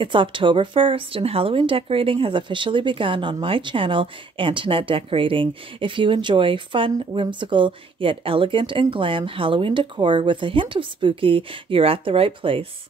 It's October 1st and Halloween decorating has officially begun on my channel, Antonette Decorating. If you enjoy fun, whimsical, yet elegant and glam Halloween decor with a hint of spooky, you're at the right place.